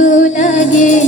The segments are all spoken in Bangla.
লাগে।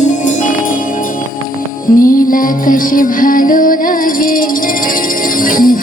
নীল আকাশে ভালো লাগে।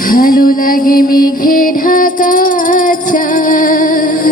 ভালো লাগে মেঘে ঢাকা চাঁদ।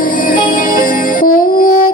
ও,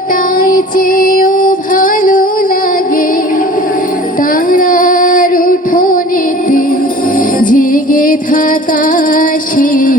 তাই চেয়েও ভালো লাগে। তারার উঠোনেতে জেগে থাকা শিরা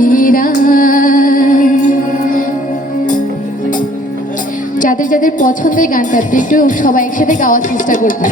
যাদের যাদের পছন্দের গানটা একটু সবাই একসাথে গাওয়ার চেষ্টা করবেন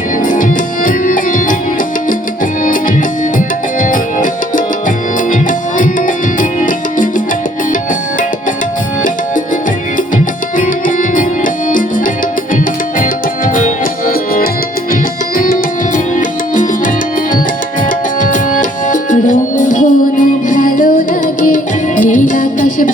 ভালো লাগে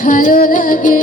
ভালো লাগে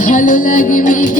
ভালো লাগে মেঘে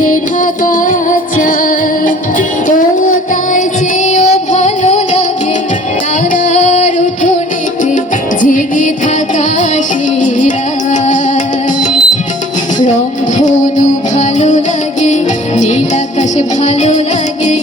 রংধনু ভালো লাগে নীল আকাশে ভালো লাগে।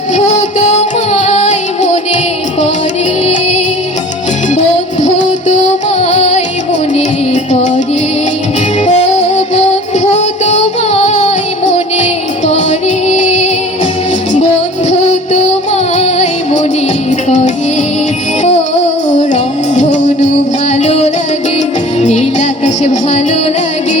আকাশ ভালো লাগে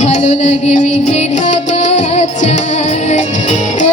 ভালো লাগে মেঘে ঢাকা চাঁদ ও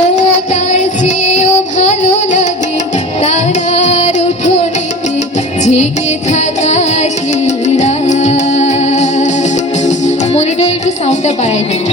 তার চেয়েও ভালো লাগে তারার উঠোনেতে জেগে থাকা শিরা। মনিটর একটু সাউন্ডটা বাড়াই দিন।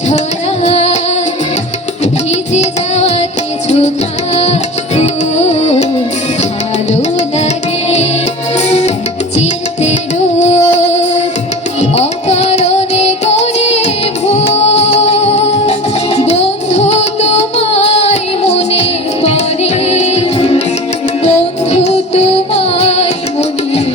ঝরা ভিজে যাওয়া কিছু ঘাস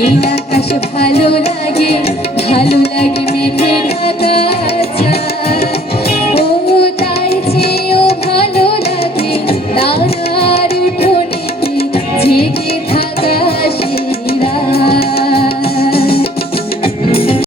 নীল আকাশ ভালো লাগে ভালো লাগে মেঘের ও তাই ভালো লাগে তারার উঠোনে জেগে